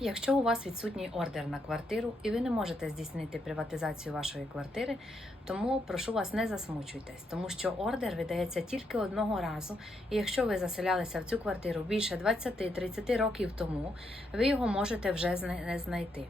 Якщо у вас відсутній ордер на квартиру і ви не можете здійснити приватизацію вашої квартири, тому прошу вас не засмучуйтесь, тому що ордер видається тільки одного разу. І якщо ви заселялися в цю квартиру більше 20-30 років тому, ви його можете вже не знайти.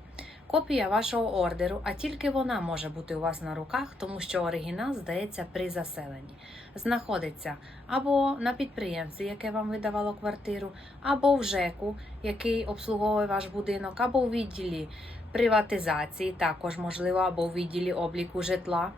Копія вашого ордеру, а тільки вона може бути у вас на руках, тому що оригінал здається при заселенні. Знаходиться або на підприємстві, яке вам видавало квартиру, або в ЖЕКу, який обслуговує ваш будинок, або у відділі приватизації, також можливо, або у відділі обліку житла,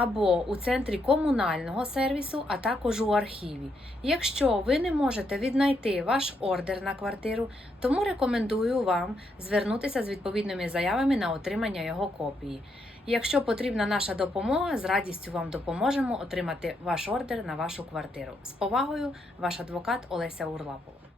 або у центрі комунального сервісу, а також у архіві. Якщо ви не можете віднайти ваш ордер на квартиру, тому рекомендую вам звернутися з відповідними заявами на отримання його копії. Якщо потрібна наша допомога, з радістю вам допоможемо отримати ваш ордер на вашу квартиру. З повагою, ваш адвокат Олеся Урлапова.